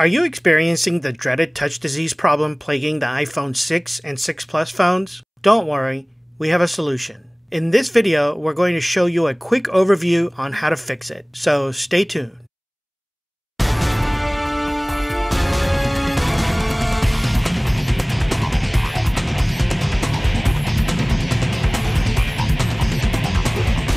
Are you experiencing the dreaded touch disease problem plaguing the iPhone 6 and 6 Plus phones? Don't worry, we have a solution. In this video, we're going to show you a quick overview on how to fix it, so stay tuned.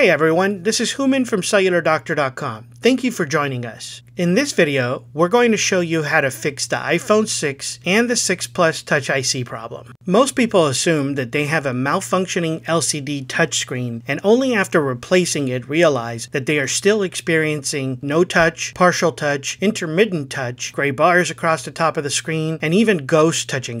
Hey everyone, this is Hooman from CellularDoctor.com. Thank you for joining us. In this video, we're going to show you how to fix the iPhone 6 and the 6 Plus Touch IC problem. Most people assume that they have a malfunctioning LCD touchscreen and only after replacing it realize that they are still experiencing no touch, partial touch, intermittent touch, gray bars across the top of the screen, and even ghost touching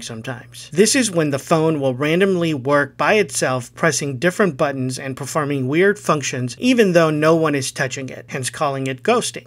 sometimes. This is when the phone will randomly work by itself pressing different buttons and performing weird functions even though no one is touching it, hence calling it ghosting.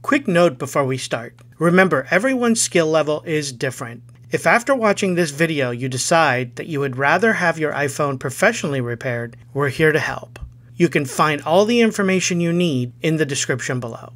Quick note before we start. Remember, everyone's skill level is different. If after watching this video you decide that you would rather have your iPhone professionally repaired, we're here to help. You can find all the information you need in the description below.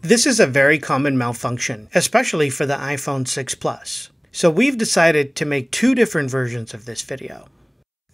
This is a very common malfunction, especially for the iPhone 6 Plus. So we've decided to make two different versions of this video.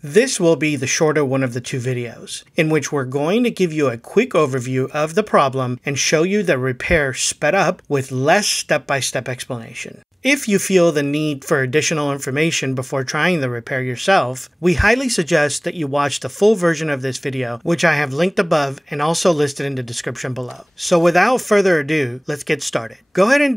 This will be the shorter one of the two videos, in which we're going to give you a quick overview of the problem and show you the repair sped up with less step-by-step -step explanation. If you feel the need for additional information before trying the repair yourself, we highly suggest that you watch the full version of this video, which I have linked above and also listed in the description below. So without further ado, let's get started. Go ahead and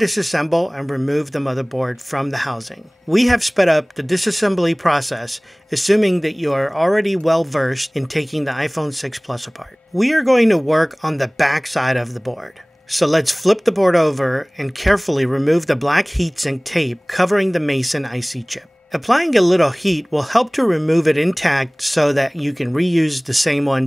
disassemble and remove the motherboard from the housing. We have sped up the disassembly process, assuming that you are already well versed in taking the iPhone 6 Plus apart. We are going to work on the back side of the board. So let's flip the board over and carefully remove the black heatsink tape covering the Meson IC chip. Applying a little heat will help to remove it intact so that you can reuse the same one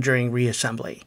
during reassembly.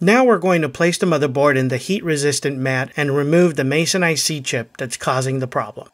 Now we're going to place the motherboard in the heat resistant mat and remove the Meson IC chip that's causing the problem.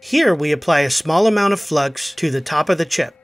Here we apply a small amount of flux to the top of the chip.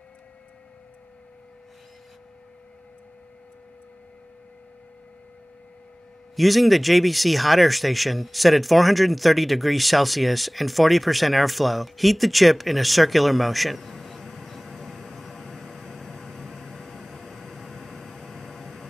Using the JBC hot air station set at 430 degrees Celsius and 40% airflow, heat the chip in a circular motion.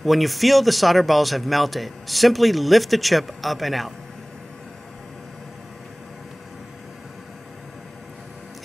When you feel the solder balls have melted, simply lift the chip up and out.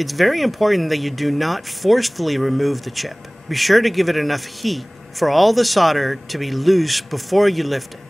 It's very important that you do not forcefully remove the chip. Be sure to give it enough heat for all the solder to be loose before you lift it.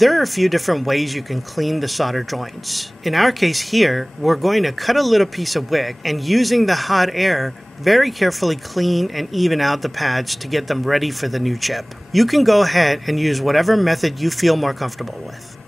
There are a few different ways you can clean the solder joints. In our case here, we're going to cut a little piece of wick and using the hot air, very carefully clean and even out the pads to get them ready for the new chip. You can go ahead and use whatever method you feel more comfortable with.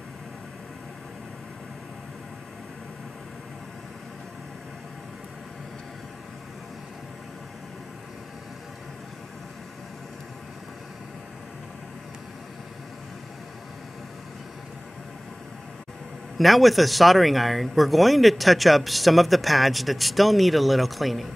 Now with a soldering iron, we're going to touch up some of the pads that still need a little cleaning.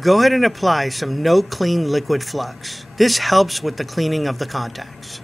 Go ahead and apply some no clean liquid flux. This helps with the cleaning of the contacts.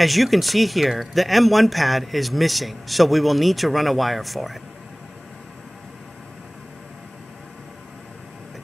As you can see here, the M1 pad is missing, so we will need to run a wire for it.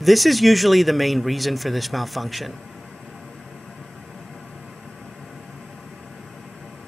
This is usually the main reason for this malfunction.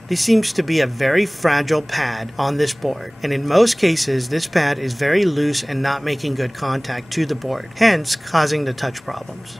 This seems to be a very fragile pad on this board, and in most cases this pad is very loose and not making good contact to the board, hence causing the touch problems.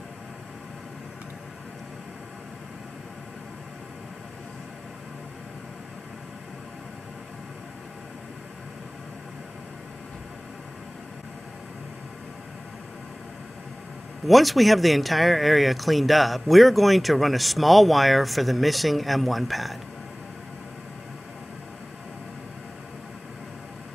Once we have the entire area cleaned up, we're going to run a small wire for the missing M1 pad.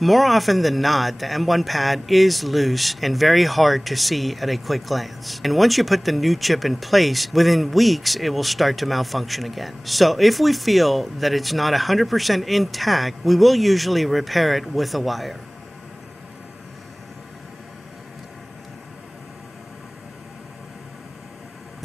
More often than not, the M1 pad is loose and very hard to see at a quick glance. And once you put the new chip in place, within weeks it will start to malfunction again. So if we feel that it's not 100% intact, we will usually repair it with a wire.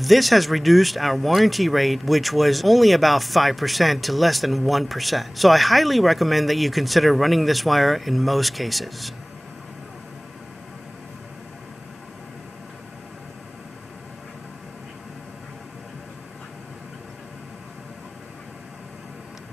This has reduced our warranty rate, which was only about 5% to less than 1%. So I highly recommend that you consider running this wire in most cases.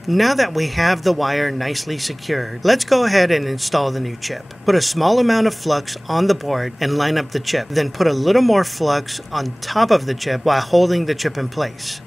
Now that we have the wire nicely secured, let's go ahead and install the new chip. Put a small amount of flux on the board and line up the chip. Then put a little more flux on top of the chip while holding the chip in place.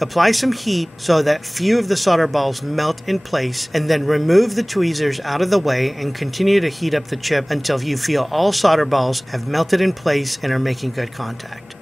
Apply some heat so that few of the solder balls melt in place and then remove the tweezers out of the way and continue to heat up the chip until you feel all solder balls have melted in place and are making good contact.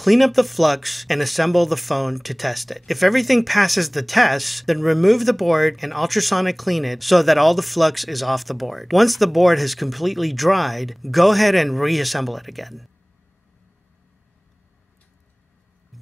Clean up the flux and assemble the phone to test it. If everything passes the test, then remove the board and ultrasonic clean it so that all the flux is off the board. Once the board has completely dried, go ahead and reassemble it again.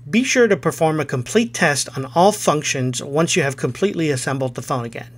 Be sure to perform a complete test on all functions once you have completely assembled the phone again.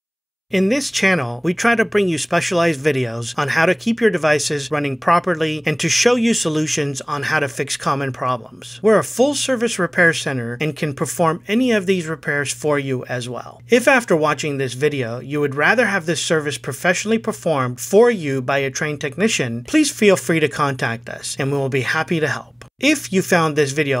In this channel, we try to bring you specialized videos on how to keep your devices running properly and to show you solutions on how to fix common problems. We're a full service repair center and can perform any of these repairs for you as well. If after watching this video, you would rather have this service professionally performed for you by a trained technician, please feel free to contact us and we will be happy to help. If you found this video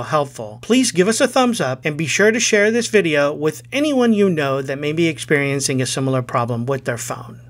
helpful, please give us a thumbs up and be sure to share this video with anyone you know that may be experiencing a similar problem with their phone.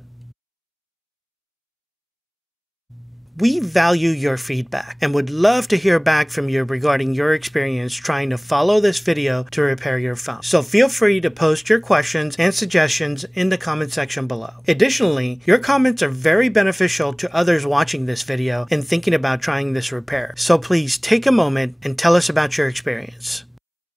We value your feedback and would love to hear back from you regarding your experience trying to follow this video to repair your phone. So feel free to post your questions and suggestions in the comment section below. Additionally, your comments are very beneficial to others watching this video and thinking about trying this repair. So please take a moment and tell us about your experience.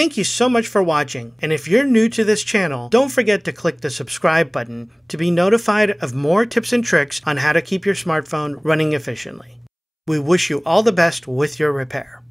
Thank you so much for watching, and if you're new to this channel, don't forget to click the subscribe button to be notified of more tips and tricks on how to keep your smartphone running efficiently. We wish you all the best with your repair.